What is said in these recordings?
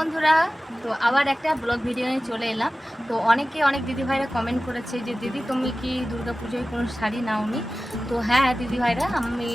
বন্ধুরা, তো আবার একটা ব্লগ ভিডিও নিয়ে চলে এলাম। তো অনেকে অনেক দিদিভাইরা কমেন্ট করেছে যে, দিদি, তুমি কি দুর্গা পুজোয় কোনো শাড়ি নাওনি? তো হ্যাঁ দিদিভাইরা, আমি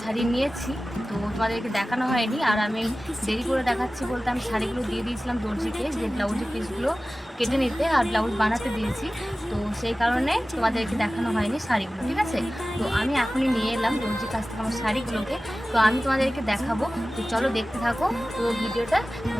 শাড়ি নিয়েছি। তো তোমাদেরকে দেখানো হয়নি। আর আমি দেরি করে দেখাচ্ছি বলতে আমি শাড়িগুলো দিয়ে দিয়েছিলাম দর্জিকে, যে ব্লাউজের পিসগুলো কেটে নিতে আর ব্লাউজ বানাতে দিয়েছি। তো সেই কারণে তোমাদেরকে দেখানো হয়নি শাড়িগুলো, ঠিক আছে? তো আমি এখনই নিয়ে এলাম দর্জির কাছ থেকে আমার শাড়িগুলোকে। তো আমি তোমাদেরকে দেখাবো। তো চলো দেখতে থাকো পুরো ভিডিওটা।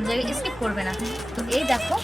জায়গায় স্কিপ করবে না। তো এই দেখো,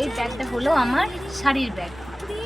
এই ব্যাগটা হলো আমার শাড়ির ব্যাগ।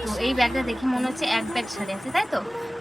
তো এই ব্যাগটা দেখে মনে হচ্ছে এক ব্যাগ শাড়ি আছে, তাই তো?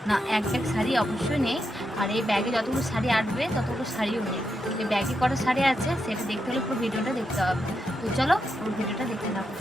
না, এক ব্যাগ শাড়ি অবশ্যই নেই। আর এই ব্যাগে যতগুলো শাড়ি আসবে, ততগুলো শাড়িও নেই। এই ব্যাগে কটা শাড়ি আছে, সেটা দেখতে হলে পুরো ভিডিওটা দেখতে হবে। তো চলো, পুরো ভিডিওটা দেখতে থাকো।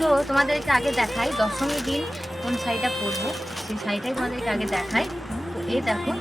তো তোমাদেরকে আগে দেখাই দশমী দিন কোন শাড়িটা পরবো। সেই শাড়িটাই তোমাদেরকে আগে দেখাই। তো এই দেখো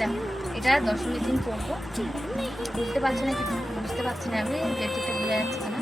দেখো এটা দশমীর দিন পরবো বুঝতে পারছি না কিছু বুঝতে পারছি না আমি ডেটটা বোঝা যাচ্ছে না।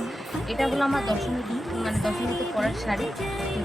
এটা হলো আমার দশমী দিন মানে দশমীতে পরার শাড়ি।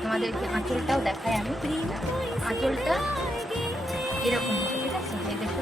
তোমাদেরকে আঁচলটাও দেখাই আমি। আঁচলটা এরকম এই দেখতে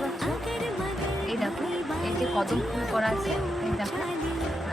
দেখো, এই যে কদম ফুল করা আছে, এই দেখো,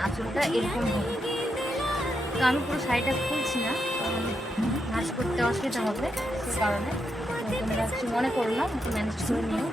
আঁচলটা এরকম তো আমি পুরো শাড়িটা খুলছি না নাচ করতে অসুবিধা হবে সে কারণে কিছু মনে করো না একটু ম্যানেজ করে নিও।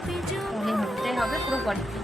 মনে হতে হবে পুরো বডিতে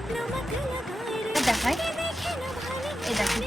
দেখাই। এই দেখো।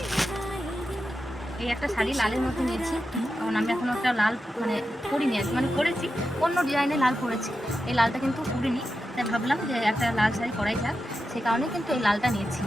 এই একটা শাড়ি লালের মধ্যে নিয়েছি। কারণ আমি এখন একটা লাল মানে করিনি আর মানে করেছি অন্য ডিজাইনে লাল করেছি এই লালটা কিন্তু করিনি তাই ভাবলাম যে একটা লাল শাড়ি করাই যাক। সে কারণে কিন্তু এই লালটা নিয়েছি।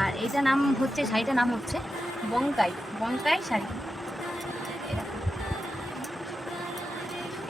আর এইটা নাম হচ্ছে, শাড়িটার নাম হচ্ছে বঙ্কাই বঙ্কাই শাড়ি।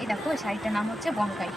এই দেখো, এই শাড়িটার নাম হচ্ছে বঙ্কাই।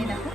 এই দেখো।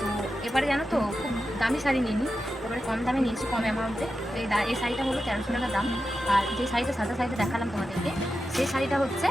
তো এবারে জানো তো খুব দামি শাড়ি নিইনি। এবারে কম দামে নিয়েছি কম অ্যামাউন্টে এই দা- এই শাড়িটা হলো তেরোশো টাকা দাম। আর যে শাড়িটা সাদা শাড়িটা দেখালাম তোমাদেরকে সেই শাড়িটা হচ্ছে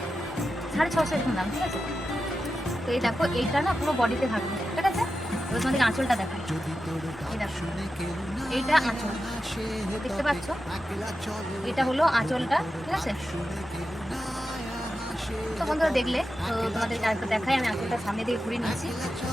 সাড়ে ছশো এরকম দাম ঠিক আছে? তো এই দেখো এইটা না পুরো বডিতে থাকবে ঠিক আছে? এবার তোমাদেরকে আঁচলটা দেখাই। এই দেখো এইটা আঁচল। দেখতে পাচ্ছ? এটা হলো আঁচলটা ঠিক আছে? তো বন্ধুরা দেখলে, তো তোমাদেরকে আরেকটা দেখাই, আমি আঁচলটা সামনে দিয়ে ঘুরে নিয়েছি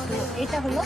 তো এটা হলো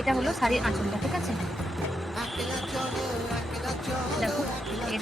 এটা হলো শাড়ির আঁচলটা, ঠিক আছে?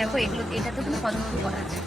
দেখো এগুলো এটাতে কিন্তু ফুল করা আছে।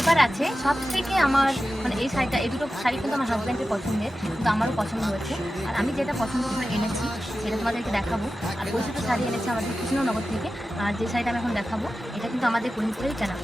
এবার আছে, সব থেকে আমার মানে এই শাড়িটা, এই দুটো শাড়ি কিন্তু আমার হাজব্যান্ডের পছন্দের, কিন্তু আমারও পছন্দ হয়েছে। আর আমি যেটা পছন্দ করে এনেছি, সেটা তোমাদেরকে দেখাবো। আর দুটো শাড়ি এনেছে আমাদের কৃষ্ণনগর থেকে, আর যে শাড়িটা আমি এখন দেখাবো, এটা কিন্তু আমাদের করিমপুরেই কেনা।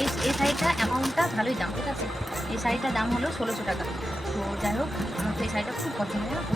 এই এই শাড়িটা অ্যামাউন্টটা ভালোই দাম ঠিক আছে? এই শাড়িটার দাম হলো ষোলোশো টাকা। তো যাই হোক আমার তো এই শাড়িটা খুব পছন্দ হয় তো?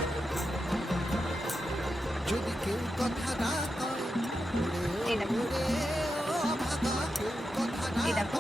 এই দেখো। এই দেখো।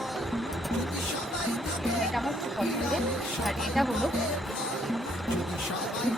এটা আমার খুব পছন্দের। আর এটা হলো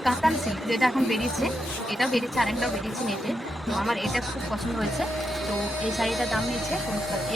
কাতান সিল্ক যেটা এখন বেরিয়েছে, এটাও বেরিয়েছে, আরেকটাও বেরিয়েছে নেটে তো আমার এটা খুব পছন্দ হয়েছে। তো এই শাড়িটার দাম নিয়েছে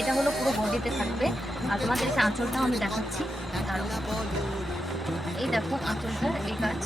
এটা হলো পুরো বডিতে থাকবে। আর তোমাদেরকে আঁচলটাও আমি দেখাচ্ছি। আর এই দেখো আঁচলটার এই কাজ।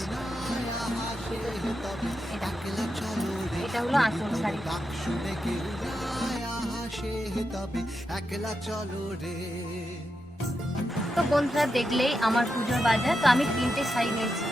এটা হলো আঁচল শাড়ি। একলা চলো রে। তো বন্ধুরা দেখলেই আমার পুজোর বাজার, তো আমি তিনটে শাড়ি নিয়েছি।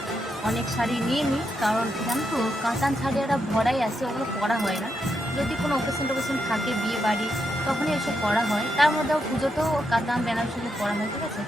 অনেক শাড়ি নিয়ে নিই কারণ জানো তো, কাঁচান শাড়ি একটা ভরাই আছে, ওগুলো পরা হয় না। যদি কোনো অকেশন টোকেশন থাকে বিয়ে বাড়ি, তখনই এসব করা হয়। তার মধ্যেও পুজোতেও কাতান বেনারসিগুলো পরা হয়, ঠিক আছে?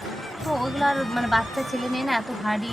তো ওইগুলো আর মানে বাচ্চা ছেলে নিয়ে না, এত ভারী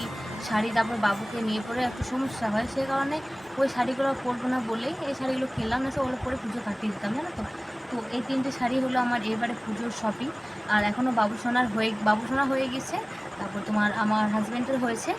শাড়ি, তারপর বাবুকে নিয়ে পরে একটু সমস্যা হয়, সেই কারণে ওই শাড়িগুলো পরবো না বলেই এই শাড়িগুলো কিনলাম না ওগুলো পরে পুজো কাটিয়ে দিতাম, জানো তো? তো এই তিনটে শাড়ি হলো আমার এবারে পুজোর শপিং আর এখনও বাবুসোনার হয়ে বাবুসোনা হয়ে গেছে, তারপর তোমার আমার হাজব্যান্ডের হয়েছে।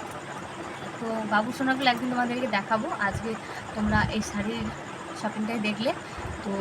তো বাবুসোনাগুলো একদিন তোমাদেরকে দেখাবো, আজকে তোমরা এই শাড়ির শপিংটাই দেখলে। তো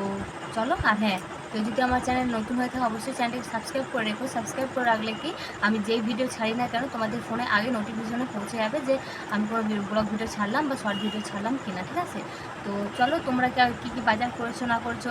চলো, আর হ্যাঁ কেউ যদি আমার চ্যানেল নতুন হয়ে থাকে, অবশ্যই চ্যানেলটাকে সাবস্ক্রাইব করে রেখো। সাবস্ক্রাইব করে রাখলে কি আমি যেই ভিডিও ছাড়ি না কেন, তোমাদের ফোনে আগে নোটিফিকেশনে পৌঁছে যাবে যে আমি কোনো ব্লগ ভিডিও ছাড়লাম বা শর্ট ভিডিও ছাড়লাম কিনা, ঠিক আছে? তো চলো, তোমরা কী কী বাজার করেছ, না করছ,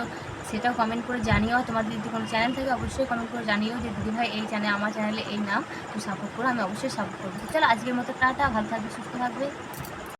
সেটাও কমেন্ট করে জানিও। তোমাদের যদি কোনো চ্যানেল থাকে, অবশ্যই কমেন্ট করে জানিও যে দিদিভাই এই চ্যানেল আমার চ্যানেলে এই নাম, তো সাপোর্ট করো, আমি অবশ্যই সাপোর্ট করব। তো চলো, আজকের মতো টাটা, ভালো থাকবে, সুস্থ থাকবে।